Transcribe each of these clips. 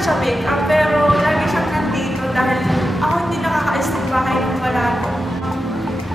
naman siya makeup, pero lagi siyang nandito dahil ako hindi nakakaalis ng bahay nung wala to.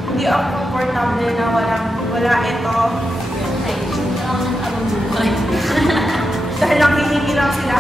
Hindi ako comfortable na wala, wala ito. Dahil lang hihingi lang sila.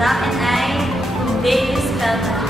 Sa akin ay daily spell na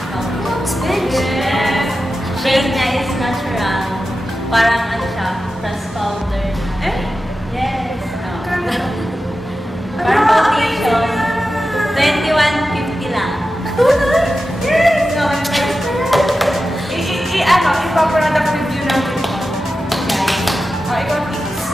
Yes. Shade niya is natural. Parang ano siya, 21.50 lang. Yes! No, i, i, i, ano, ipa-product review natin. Guys. O, ikaw, please.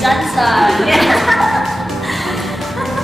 Johnson.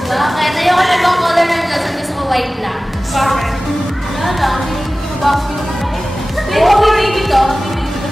Bakit? Ayoko na ibang color ng Johnson. Gusto ko white lang. Bakit? Wala lang. Hindi ko mabago yung kapatid. Pero okay, baby to. Okay, baby to.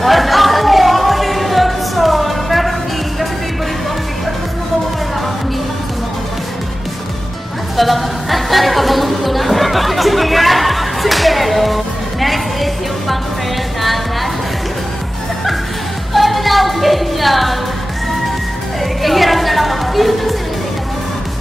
Ako, ako din Babang. Tari pa ba ko na? Sige nga. Sige. Next is yung pang pearl na lashes. Ano na ako ganyan? Ikaw. Ihirap na lang ako. Dito to sa nila.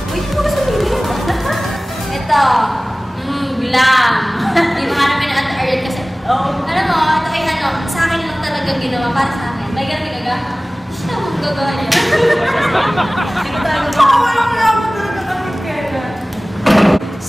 Wait, mo gusto pili Ito. Mmm, glam. Hindi mo hanapin na Ate Ariel kasi. Oh. Alam mo, ito ay ano, sa akin lang talaga ginawa para sa akin. May ganun gaga. Siya mong gagaya. Hindi ko talaga Ako, wala wala ako talaga kahit kailan.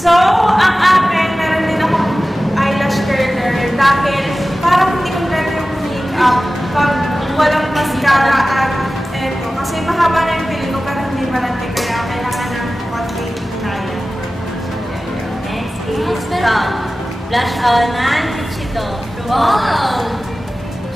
So, ang akin, meron din akong eyelash curler dahil parang hindi kompleto yung makeup pag walang mascara at eto. Kasi mahaba na yung pili ko pero hindi malante kaya kailangan ng konti na yan. Next is brown. Blush on na Chichito. Wow!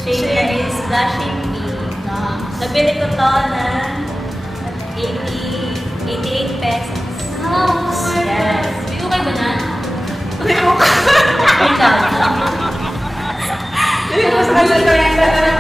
Shade is blushing pink. Nabili ko to ng 80, 88 pesos. Wow! Yes. May ukay ba na? Hindi ko Ikaw. Hindi ko sa kanya na yung Gabi na.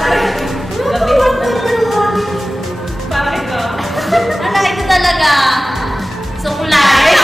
Parang ito. Ano, ito talaga. Sukulay.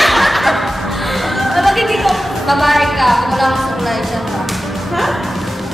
Kapag hindi ko, babae ka, wala akong sukulay siya ka. Ha?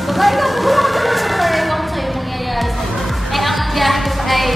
Babae ka, wala akong sukulay, ewan ko sa'yo, mangyayari sa'yo. Eh, ang biyahe ko ay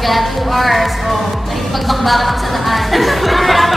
mga 2 hours, o oh, nakikipagbakbakan sa daan.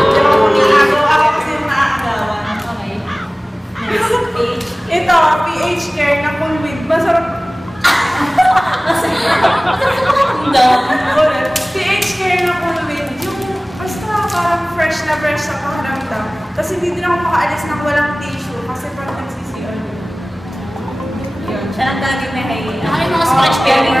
Lang lagi may hay. Ano yung mga scratch paper?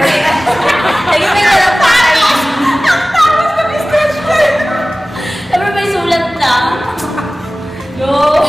Lagi may walang paris. Tapos kami stretch film. Siyempre may sulat na. Yo!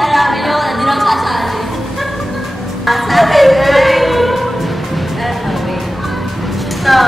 Marami yun, hindi lang sasali. Sa akin ay... Ano, wait. Ito.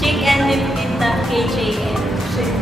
Chic and Lip Tint ng KJN. Yes.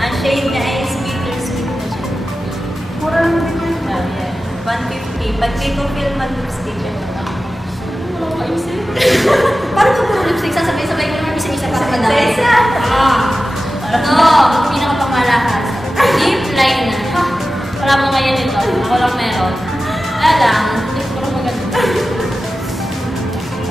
Ang shade niya ay Pag may film mag lipstick ko kaisip. Parang kung puro lipstick, sasabay-sabay ko naman isa-isa para madami. Isa-isa. Ah. Ito, pinakapamalakas. Deep liner. Ha, wala mo ngayon ito. Ako lang meron. Wala lang. Hindi ko lang maganda.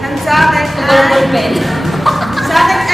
Ang sa akin ay... Sa akin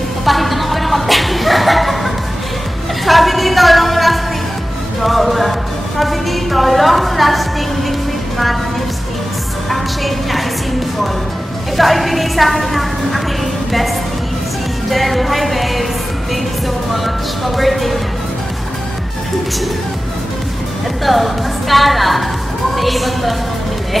mascara. Sa ibang to ako bumili.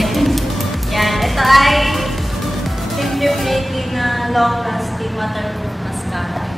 Yan. Ito ay Simply na long lasting waterproof mascara.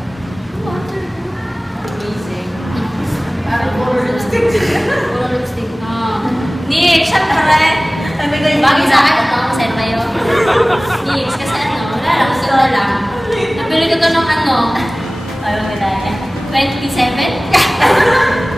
Amazing. Parang puro lipstick. Puro lipstick. Ah. Ni, syempre. Sabi ko yung Bagay sa akin, ano, masaya pa yun. Yes, kasi ano, wala lang, gusto ko lang. Nabili ko to ng ano, nila niya. 27?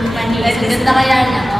Yung panis. Ang ganda kaya niya. Oh. Lagay mo.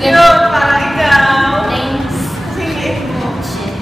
Yun, parang ikaw. Thanks. Sige mo. Shit.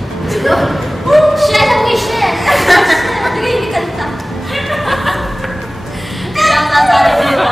Oh, shit! Ang shit! Lagay ni kanta. Ilang sasari dito.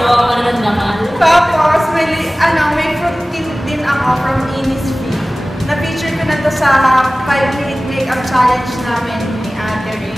Oo, mararamdaman. Tapos, may, ano, may fruit tin din ako from Innisfree. Na-feature ko na to sa 5-minute makeup challenge namin ni Ate Ray.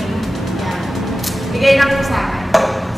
Yan. Bigay lang ko sa akin.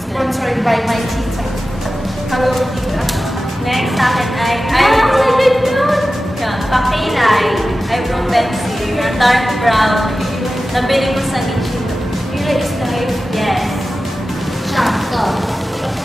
Sponsored by my tita. Hello, tita. Next sa akin ay eyebrow. Yan, pakilay. Eyebrow pencil na dark brown. Nabili ko sa Nichino. Kilay is life. Yes. Siya. Ito.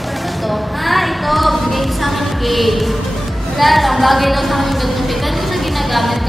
Ano to? Ah, ito. Bigay ko sa akin ni Kay. Wala lang. Bagay daw sa akin yung siya ginagamit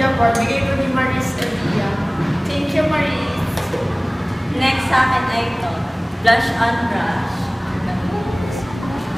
Singapore. Bigay ko ni Maris Elia. Thank you, Maris. Next sa akin ay ito. Blush on brush.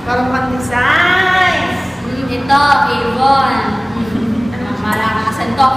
Parang pang-design. Mm, ito, Avon. Mm, malakasan to.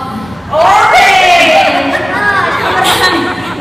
Okay! Ah,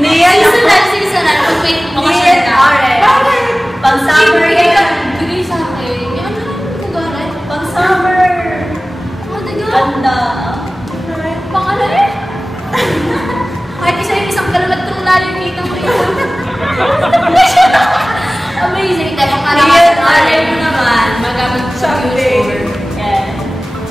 Neon seasonal, seasonal. Pag may okasyon Neon na. orange.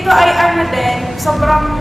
Ito ay ano din, sobrang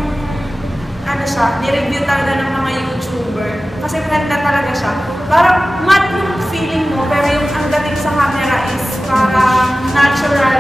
ano siya, ni-review talaga ng mga YouTuber. Kasi maganda talaga siya. Parang matte yung feeling mo, pero yung ang dating sa camera is parang natural,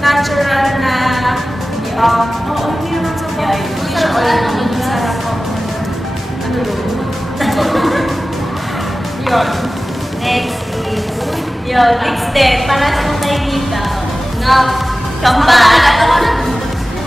natural na, um, oo, hindi naman sa Yeah, ka naman. Masarap ako. Ano yun? Yun. Next is, yun, lipstick. Para sa mga ikaw. Na. Kambal.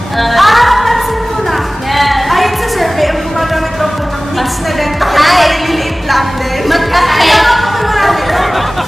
Uh, Ah, pansin mo na. yes. Ayon sa survey, ang gumagamit daw po ng mix na ganito. Ay! Ay! Liliit lang din. Magkakaya. Kaya ako kung marami to.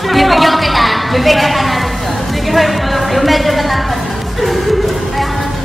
Bibigyan ko kita. Bibigyan ka natin. Sige, hay mo lang. Yung medyo matapad. Kaya ko natin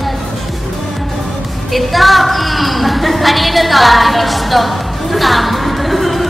Ito, mm, kanino to? Image to. Utang.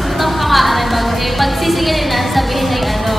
Utang ka nga, ano bago. Eh, pag sisigilin na, sabihin na yung ano,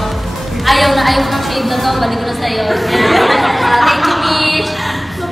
ayaw na ayaw ng shade na to, balik ko na sa'yo. Thank you,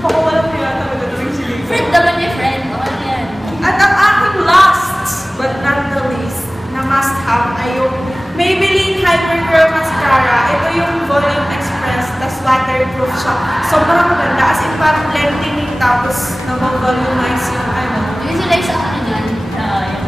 Mish. Napakawalang kaya talaga ito yung silig. Friend naman niya, friend. Okay yan. At ang aking last, but not the least, na must have ay yung Maybelline Hyper Curl Mascara. Ito yung Volume Express, tas waterproof siya. Sobrang maganda. As in, parang lengthening tapos nag-volumize yung ano. Yung sa ano dyan.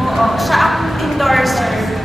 Oo, siya ang endorser.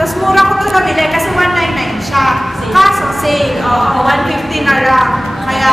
Tapos mura ko ito nabili kasi 199 siya. Kaso sale, oo, 150 na lang. Kaya,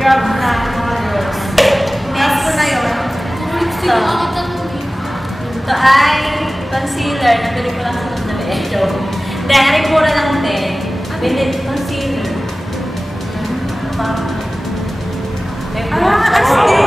grab na mga girls. Next ko na yun. Eh. Ito ay concealer. Nabili ko lang sa Nabili. Dahil mura lang din. Bili concealer. Parang- May Ah, astig!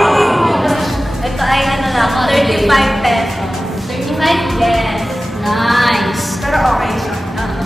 Ito ay ano lang, 35 pesos. 35? Yes. Nice. Pero okay siya. Oo.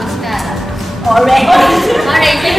Mascara. Orange. Orange.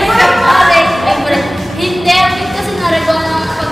Orange. Favorite. Hindi. Ang cute kasi naragawa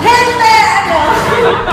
Hindi! Ano?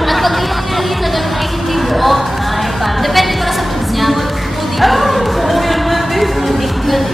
At pag yung nilagay sa ganun ay hindi buo. Ay, parang Depende para sa moods niya. Moody. Oo naman din. Moody. Good.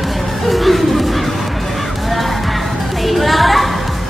wala na. Ay, Wala ka na?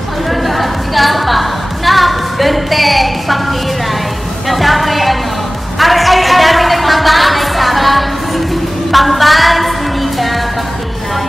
Wala na. Ikaw pa. Na. Gante, pangkilay. Kasi ako ay ano, Ay, ay, ang dami ay. nagpapakilay sa akin. Pang-bands, hindi ka, pangkilay.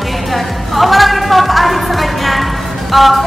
Oo, marami Uh, for inquiries,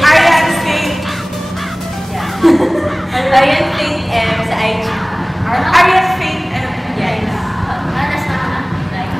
Arian. Faith. Yeah. Arian Faith M sa IG. Arian Faith and Yes. Alas na ka Like,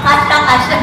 Kasta kasha.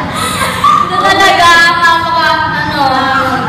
Ito talaga, mapaka, ano,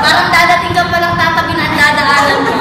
parang dadating ka palang tatabi na ang dadaanan mo.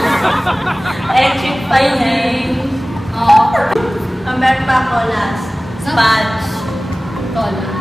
Electric pa yun eh. Oo. Meron pa ako last. Sponge. Tol.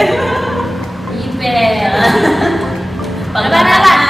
Yan. Ipel. Pagmamanas.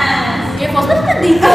Sige, focus ka dito.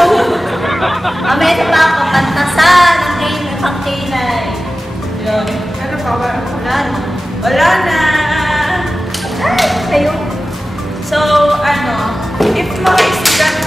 May isa pa ako. Pantasan. Ang kain, pang kainay. Yun. Ano pa ba? Wala na. Wala na. Ay, kayo. So, ano, if mga student,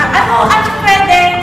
ah, ano, ano pwedeng,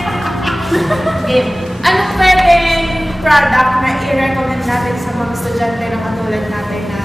Game. ano pwedeng product na i-recommend natin sa mga estudyante na katulad natin na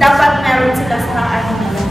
dapat meron sila sa ano nila,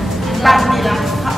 bag nila.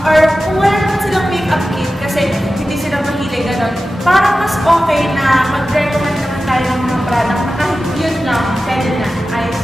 Or kung wala naman silang makeup kit kasi hindi sila mahilig ganun, parang mas okay na mag-recommend naman tayo ng mga product na kahit yun lang, pwede na, ayos.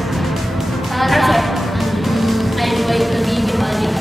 Para sa, um, I wait to be balik.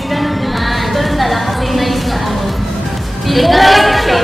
May ganun din. Ganun na lang kasi Nice na ako. Hindi Feeling siya.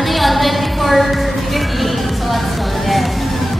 Ano yun, 24.50 sa Watson. Yes.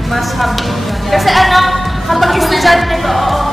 Mas happy yun. Kasi ano, kapag estudyante ko, oo,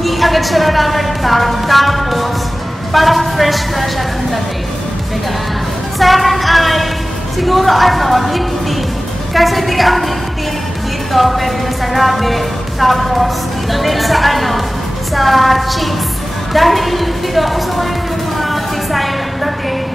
hindi agad siya nararamdaman. Tapos, parang fresh-fresh siya ng dating. Yeah. Sa akin ay, siguro ano, lip tint. Kasi di ka ang lip tint dito, pwede na sa labi. Tapos, dito din sa ano, sa cheeks. Dahil, di ba, uso ko yung mga design ng dating.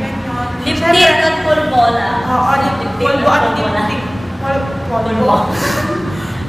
Lip tint at pulbola. Oo, lip tint. Pulbo at lip tint. Pul- Pulbo. Pulbo.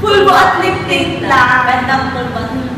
Pulbo at lip tint lang. Bandang pulbo at lip tint.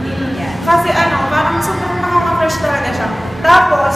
Kasi ano, parang sobrang nakaka-fresh talaga siya. Tapos,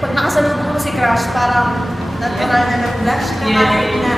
pag nakasalubong mo si Crush, parang natural na nag-blush ka Yeah. na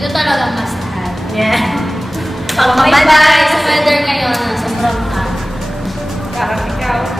Ito talaga must-have. Yeah. Pag may bahay sa weather ngayon, sobrang hot. Parang ikaw.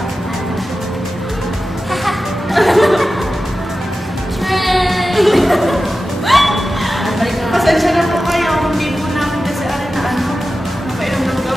Pasensya na po kayo kung di po namin kasi ano na ano. Napainom na po.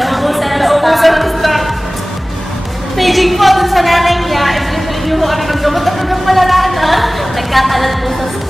Naubusan na Naubusan na. Paging po dun sa nanay niya, eh, and pinipilin niyo ko ano ng gamot. Ano nang malalaan ha? Nagkakalat po sa stock.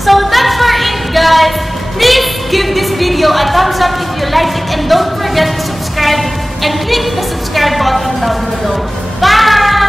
So that's for it guys. Please give this video a thumbs up if you like it and don't forget to subscribe and click the subscribe button down below. Bye!